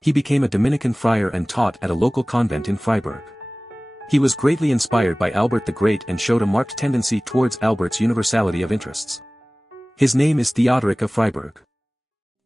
He became a Dominican friar and taught at a local convent in Freiberg. He was greatly inspired by Albert the Great and showed a marked tendency towards Albert's universality of interests. His name is Theodoric of Freiberg.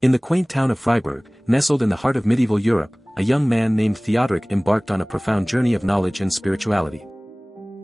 In the quaint town of Freiberg, nestled in the heart of medieval Europe, a young man named Theodoric embarked on a profound journey of knowledge and spirituality.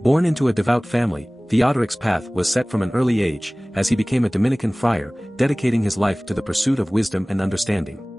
Born into a devout family, Theodoric's path was set from an early age, as he became a Dominican friar, dedicating his life to the pursuit of wisdom and understanding.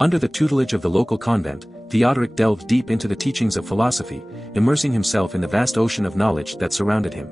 Under the tutelage of the local convent, Theodoric delved deep into the teachings of philosophy, immersing himself in the vast ocean of knowledge that surrounded him.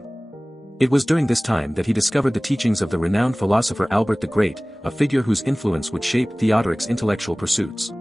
It was during this time that he discovered the teachings of the renowned philosopher Albert the Great, a figure whose influence would shape Theodoric's intellectual pursuits.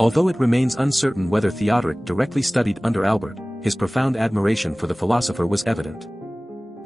Although it remains uncertain whether Theodoric directly studied under Albert, his profound admiration for the philosopher was evident.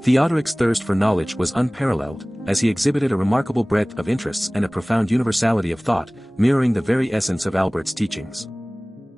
Theodoric's thirst for knowledge was unparalleled, as he exhibited a remarkable breadth of interests and a profound universality of thought, mirroring the very essence of Albert's teachings.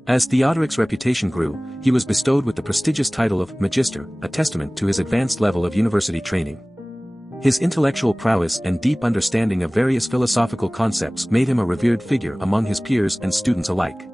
As Theodoric's reputation grew, he was bestowed with the prestigious title of Magister, a testament to his advanced level of university training. His intellectual prowess and deep understanding of various philosophical concepts made him a revered figure among his peers and students alike.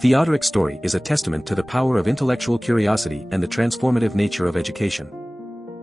Theodoric's story is a testament to the power of intellectual curiosity and the transformative nature of education.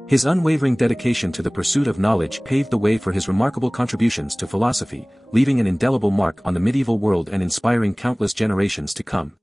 His unwavering dedication to the pursuit of knowledge paved the way for his remarkable contributions to philosophy, leaving an indelible mark on the medieval world and inspiring countless generations to come.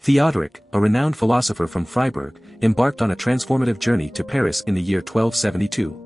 Theodoric, a renowned philosopher from Freiberg, embarked on a transformative journey to Paris in the year 1272.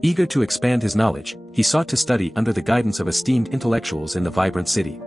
Eager to expand his knowledge, he sought to study under the guidance of esteemed intellectuals in the vibrant city.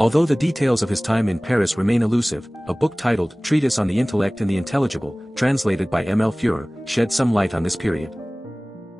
Although the details of his time in Paris remain elusive, a book titled Treatise on the Intellect and the Intelligible, translated by M. L. Führer, shed some light on this period.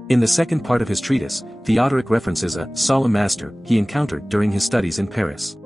In the second part of his treatise, Theodoric references a solemn master he encountered during his studies in Paris.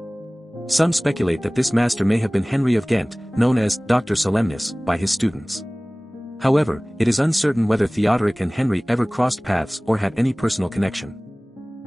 Some speculate that this master may have been Henry of Ghent, known as Dr. Solemnis, by his students. However, it is uncertain whether Theodoric and Henry ever crossed paths or had any personal connection.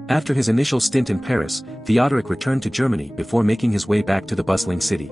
After his initial stint in Paris, Theodoric returned to Germany before making his way back to the bustling city.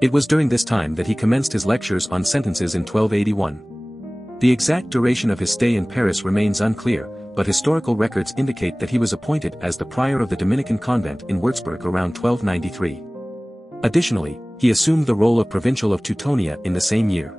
It was during this time that he commenced his lectures on sentences in 1281. The exact duration of his stay in Paris remains unclear, but historical records indicate that he was appointed as the prior of the Dominican convent in Würzburg around 1293. Additionally, he assumed the role of provincial of Teutonia in the same year.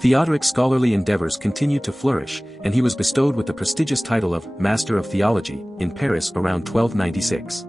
Theodoric's scholarly endeavors continued to flourish, and he was bestowed with the prestigious title of Master of Theology in Paris around 1296.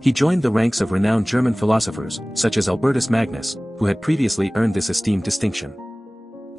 He joined the ranks of renowned German philosophers, such as Albertus Magnus, who had previously earned this esteemed distinction.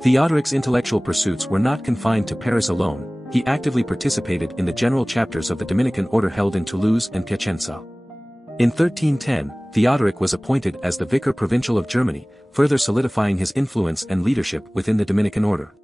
Theodoric's intellectual pursuits were not confined to Paris alone, he actively participated in the general chapters of the Dominican order held in Toulouse and Piacenza. In 1310, Theodoric was appointed as the vicar provincial of Germany, further solidifying his influence and leadership within the Dominican order.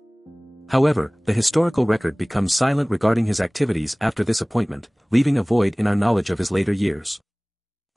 However, the historical record becomes silent regarding his activities after this appointment, leaving a void in our knowledge of his later years.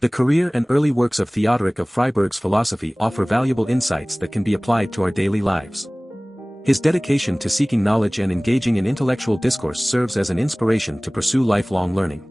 The career and early works of Theodoric of Freiberg's philosophy offer valuable insights that can be applied to our daily lives. His dedication to seeking knowledge and engaging in intellectual discourse serves as an inspiration to pursue lifelong learning.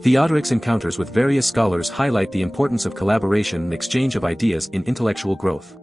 Theodoric's encounters with various scholars highlight the importance of collaboration and exchange of ideas in intellectual growth.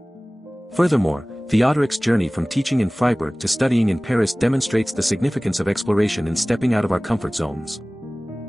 Furthermore, Theodoric's journey from teaching in Freiberg to studying in Paris demonstrates the significance of exploration and stepping out of our comfort zones.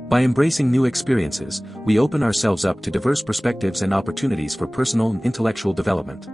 By embracing new experiences, we open ourselves up to diverse perspectives and opportunities for personal and intellectual development.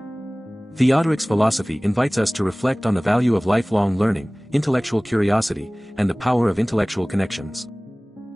Theodoric's philosophy invites us to reflect on the value of lifelong learning, intellectual curiosity, and the power of intellectual connections.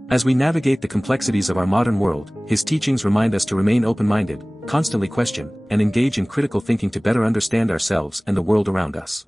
As we navigate the complexities of our modern world, his teachings remind us to remain open-minded, constantly question, and engage in critical thinking to better understand ourselves and the world around us.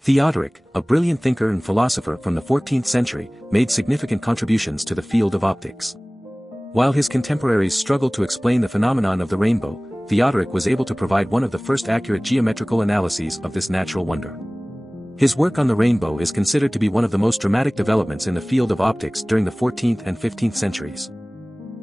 Theodoric, a brilliant thinker and philosopher from the 14th century, made significant contributions to the field of optics. While his contemporaries struggled to explain the phenomenon of the rainbow, Theodoric was able to provide one of the first accurate geometrical analyses of this natural wonder. His work on the rainbow is considered to be one of the most dramatic developments in the field of optics during the 14th and 15th centuries.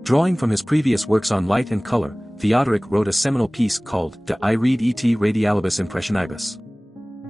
Drawing from his previous works on light and color, Theodoric wrote a seminal piece called De Iride et Radialibus Impressionibus.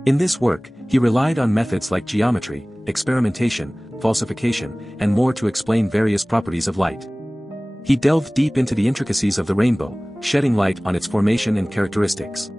In this work, he relied on methods like geometry, experimentation, falsification, and more to explain various properties of light. He delved deep into the intricacies of the rainbow, shedding light on its formation and characteristics.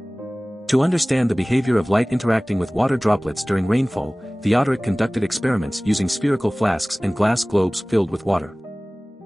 To understand the behavior of light interacting with water droplets during rainfall, Theodoric conducted experiments using spherical flasks and glass globes filled with water.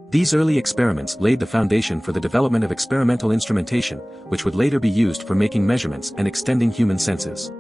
These early experiments laid the foundation for the development of experimental instrumentation, which would later be used for making measurements and extending human senses.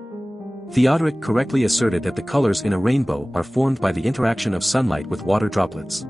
Theodoric correctly asserted that the colors in a rainbow are formed by the interaction of sunlight with water droplets.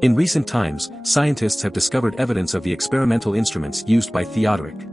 In recent times, scientists have discovered evidence of the experimental instruments used by Theodoric.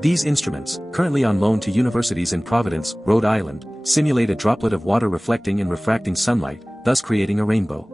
These instruments, currently on loan to universities in Providence, Rhode Island, simulate a droplet of water reflecting and refracting sunlight, thus creating a rainbow.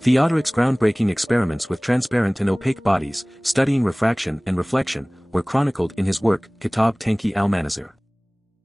Theodoric's groundbreaking experiments with transparent and opaque bodies, studying refraction and reflection, were chronicled in his work, Kitab Tanqi al-Manazir.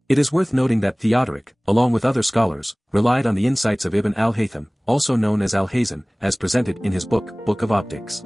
It is worth noting that Theodoric, along with other scholars, relied on the insights of Ibn al-Haytham, also known as Alhazen, as presented in his book, Book of Optics.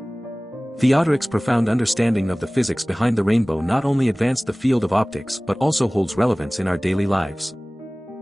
Theodoric's profound understanding of the physics behind the rainbow not only advanced the field of optics but also holds relevance in our daily lives.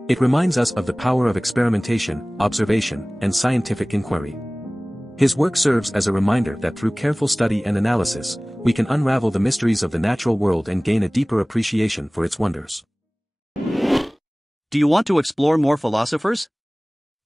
It reminds us of the power of experimentation, observation, and scientific inquiry. His work serves as a reminder that through careful study and analysis, we can unravel the mysteries of the natural world and gain a deeper appreciation for its wonders. Do you want to explore more philosophers?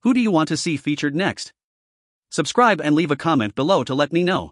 Who do you want to see featured next? Subscribe and leave a comment below to let me know.